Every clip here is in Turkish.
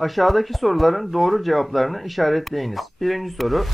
Aşağıdaki soruların doğru cevaplarını işaretleyiniz. Birinci soru.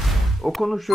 Okunuşu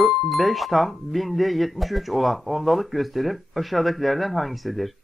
5 tam binde 73 olan ondalık gösterim aşağıdakilerden hangisidir?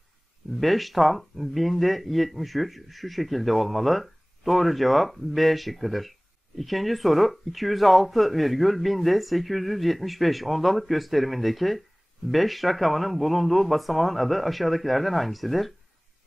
5 tam binde 73 şu şekilde olmalı. Doğru cevap B şıkkıdır. İkinci soru 206 virgül binde 875 ondalık gösterimindeki 5 rakamının bulunduğu basamağın adı aşağıdakilerden hangisidir?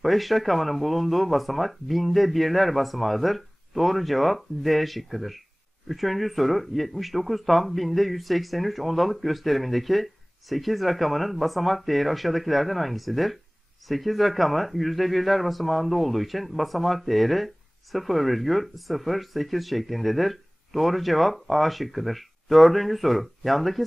5 rakamının bulunduğu basamak binde birler basamağıdır. Doğru cevap D şıkkıdır. Üçüncü soru 79 tam binde 183 ondalık gösterimindeki 8 rakamının basamak değeri aşağıdakilerden hangisidir? 8 rakamı yüzde birler basamağında olduğu için basamak değeri 0,08 şeklindedir. Doğru cevap A şıkkıdır. Dördüncü soru. Yandaki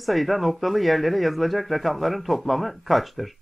sayıda noktalı yerlere yazılacak rakamların toplamı kaçtır?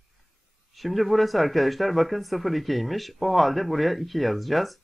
Şimdi burası arkadaşlar bakın 0,2'ymiş. O halde buraya 2 yazacağız.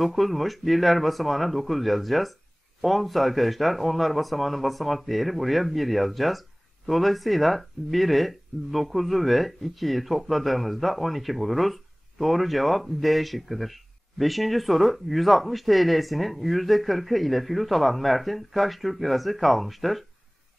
9'muş. Birler basamağına 9 yazacağız. 10 ise arkadaşlar onlar basamağının basamak değeri buraya 1 yazacağız. Dolayısıyla 1'i, 9'u ve 2'yi topladığımızda 12 buluruz. Doğru cevap D şıkkıdır. Beşinci soru 160 TL'sinin %40'ı ile flüt alan Mert'in kaç Türk lirası kalmıştır?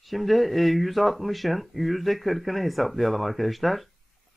Şimdi 160'ın %40'ını hesaplayalım arkadaşlar.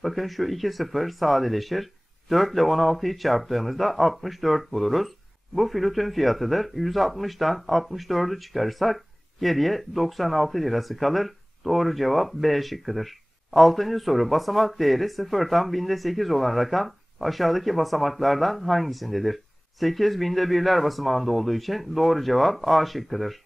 Bakın şu 2 sıfır sadeleşir. 4 ile 16'yı çarptığımızda 64 buluruz. Bu flütün fiyatıdır. 160'tan 64'ü çıkarırsak geriye 96 lirası kalır. Doğru cevap B şıkkıdır. 6. soru basamak değeri 0'tan binde 8 olan rakam aşağıdaki basamaklardan hangisindedir? 8 binde birler basamağında olduğu için doğru cevap A şıkkıdır.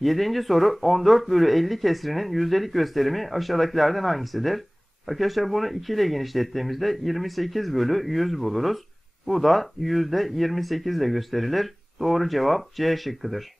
7. soru 14 bölü 50 kesrinin yüzdelik gösterimi aşağıdakilerden hangisidir? Arkadaşlar bunu 2 ile genişlettiğimizde 28 bölü 100 buluruz. Bu da %28 ile gösterilir. Doğru cevap C şıkkıdır.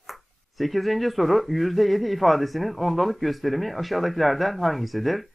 8. soru %7 ifadesinin ondalık gösterimi aşağıdakilerden hangisidir?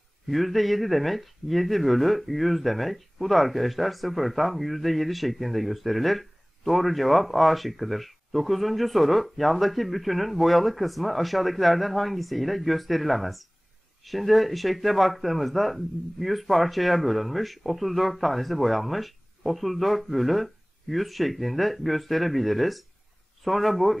%7 demek 7 bölü 100 demek. Bu da arkadaşlar 0 tam %7 şeklinde gösterilir. Doğru cevap A şıkkıdır. 9. soru yandaki bütünün boyalı kısmı aşağıdakilerden hangisi ile gösterilemez? Şimdi şekle baktığımızda 100 parçaya bölünmüş. 34 tanesi boyanmış. 34 bölü 100 şeklinde gösterebiliriz. Sonra bu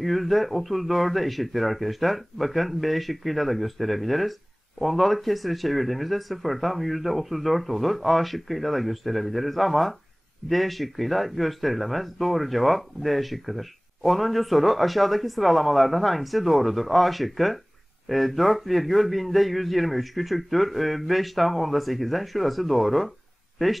%34'e eşittir arkadaşlar. Bakın B şıkkıyla da gösterebiliriz. Ondalık kesiri çevirdiğimizde 0 tam %34 olur. A şıkkıyla da gösterebiliriz ama D şıkkıyla gösterilemez. Doğru cevap D şıkkıdır. 10. soru aşağıdaki sıralamalardan hangisi doğrudur? A şıkkı 4 e, virgül binde 123 küçüktür 5 e, tam onda 8'den şurası doğru. 5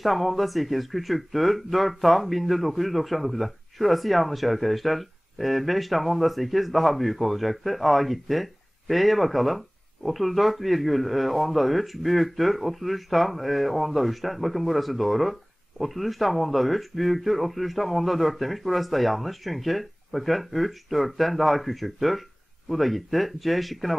tam onda 8 küçüktür 4 tam binde 999'dan. Şurası yanlış arkadaşlar. 5 e, tam onda 8 daha büyük olacaktı. A gitti. B'ye bakalım. 34 virgül onda 3 büyüktür 33 tam onda 3'ten. Bakın burası doğru. 33 tam onda 3 büyüktür 33 tam onda 4 demiş. Burası da yanlış. Çünkü bakın 3 4'ten daha küçüktür. Bu da gitti. C şıkkına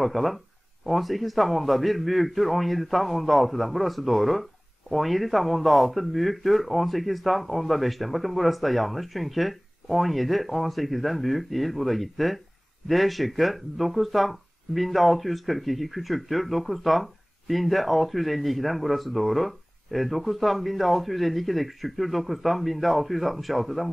bakalım. 18 tam onda 1 büyüktür 17 tam onda 6'dan. Burası doğru. 17 tam onda 6 büyüktür 18 tam onda 5'ten. Bakın burası da yanlış. Çünkü 17 18'den büyük değil. Bu da gitti. D şıkkı 9 tam binde 642 küçüktür. 9 tam binde 652'den burası doğru. 9 e, tam binde 652 de küçüktür. 9 tam binde 666'dan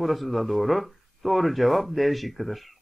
burası da doğru. Doğru cevap D şıkkıdır.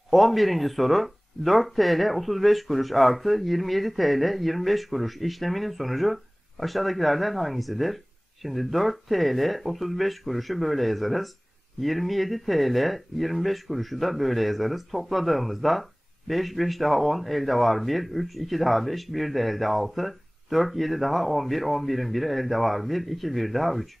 11. soru 4 TL 35 kuruş artı 27 TL 25 kuruş işleminin sonucu aşağıdakilerden hangisidir? Şimdi 4 TL 35 kuruşu böyle yazarız. 27 TL 25 kuruşu da böyle yazarız. Topladığımızda 5 5 daha 10 elde var 1. 3 2 daha 5 1 de elde 6. 4 7 daha 11 11'in biri elde var 1. 2 1 daha 3.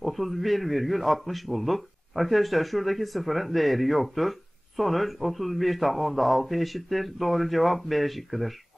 31,60 bulduk. Arkadaşlar şuradaki sıfırın değeri yoktur. Sonuç 31 tam onda 6 eşittir. Doğru cevap B şıkkıdır.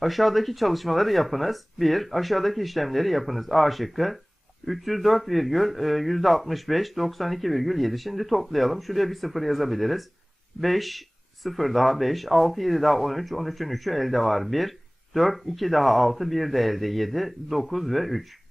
Aşağıdaki çalışmaları yapınız. 1. Aşağıdaki işlemleri yapınız. A şıkkı. 304 virgül %65 92,7. Şimdi toplayalım. Şuraya bir sıfır yazabiliriz. 5 0 daha 5 6 7 daha 13 13'ün 3'ü elde var 1 4 2 daha 6 1 de elde 7 9 ve 3.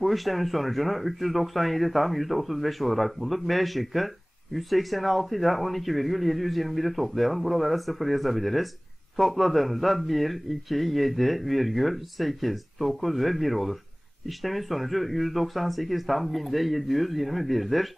Bu işlemin sonucunu 397 tam %35 olarak bulduk. B şıkkı 186 ile 12,721'i toplayalım. Buralara 0 yazabiliriz. Topladığımızda 1, 2, 7, virgül, 8, 9 ve 1 olur. İşlemin sonucu 198 tam binde 721'dir.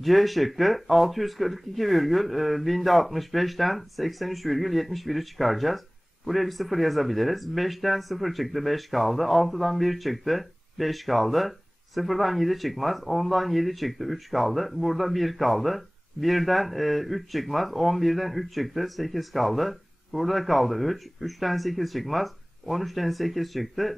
C şıkkı 642 virgül e, binde 65'ten 83,71'i çıkaracağız. Buraya bir 0 yazabiliriz. 5'ten 0 çıktı 5 kaldı. 6'dan 1 çıktı 5 kaldı. 0'dan 7 çıkmaz. 10'dan 7 çıktı 3 kaldı. Burada 1 kaldı. 1'den e, 3 çıkmaz. 11'den 3 çıktı 8 kaldı. Burada kaldı 3. 3'ten 8 çıkmaz. 13'ten 8 çıktı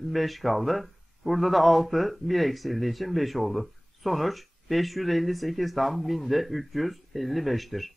5 kaldı. Burada da 6 1 eksildiği için 5 oldu. Sonuç 558 tam binde 355'tir.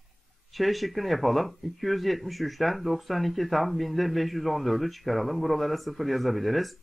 Ç şıkkını yapalım. 273'ten 92 tam binde 514'ü çıkaralım. Buralara 0 yazabiliriz.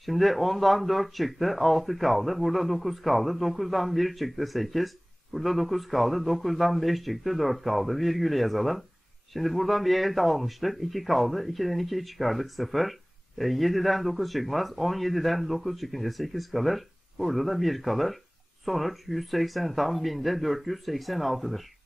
Şimdi 10'dan 4 çıktı 6 kaldı. Burada 9 kaldı. 9'dan 1 çıktı 8. Burada 9 kaldı. 9'dan 5 çıktı 4 kaldı. Virgülü yazalım. Şimdi buradan bir elde almıştık. 2 kaldı. 2'den 2'yi çıkardık 0. 7'den 9 çıkmaz. 17'den 9 çıkınca 8 kalır. Burada da 1 kalır. Sonuç 180 tam binde 486'dır.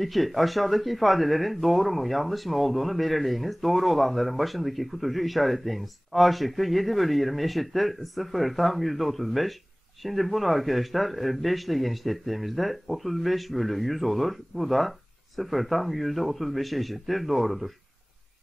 2. Aşağıdaki ifadelerin doğru mu yanlış mı olduğunu belirleyiniz. Doğru olanların başındaki kutucu işaretleyiniz. A şıkkı 7 bölü 20 eşittir 0 tam %35. Şimdi bunu arkadaşlar 5 ile genişlettiğimizde 35 bölü 100 olur. Bu da 0 tam %35'e eşittir. Doğrudur.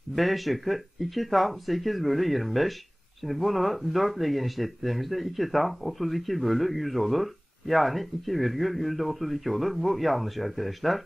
B şıkkı 2 tam 8 bölü 25. Şimdi bunu 4 ile genişlettiğimizde 2 tam 32 bölü 100 olur. Yani 2 virgül %32 olur. Bu yanlış arkadaşlar.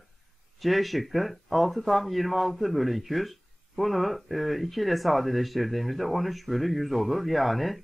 C şıkkı 6 tam 26 bölü 200. Bunu 2 ile sadeleştirdiğimizde 13 bölü 100 olur. Yani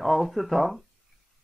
6 tam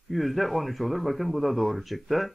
%13 olur. Bakın bu da doğru çıktı.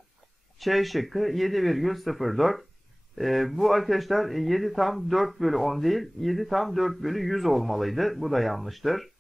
Ç şıkkı 7,04. Bu arkadaşlar 7 tam 4 bölü 10 değil 7 tam 4 bölü 100 olmalıydı. Bu da yanlıştır.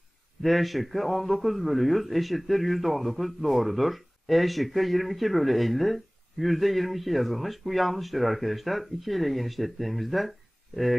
D şıkkı 19 bölü 100 eşittir %19 doğrudur. E şıkkı 22 bölü 50 %22 yazılmış. Bu yanlıştır arkadaşlar. 2 ile genişlettiğimizde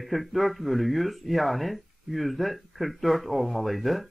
44 bölü 100 yani %44 olmalıydı.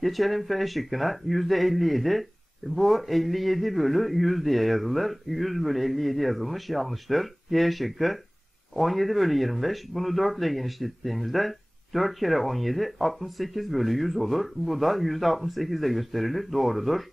Geçelim F şıkkına. %57 bu 57 bölü 100 diye yazılır. 100 bölü 57 yazılmış yanlıştır. G şıkkı 17 bölü 25 bunu 4 ile genişlettiğimizde 4 kere 17 68 bölü 100 olur. Bu da %68 ile gösterilir. Doğrudur.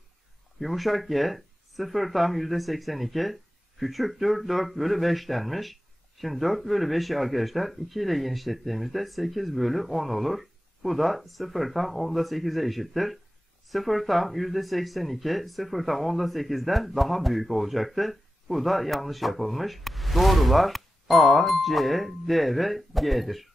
Yumuşak G 0 tam %82 küçüktür 4 bölü 5 denmiş. Şimdi 4 bölü 5'i arkadaşlar 2 ile genişlettiğimizde 8 bölü 10 olur. Bu da 0 tam 10'da 8'e eşittir. 0 tam %82 0 tam 10'da 8'den daha büyük olacaktı. Bu da yanlış yapılmış. Doğrular A, C, D ve G'dir.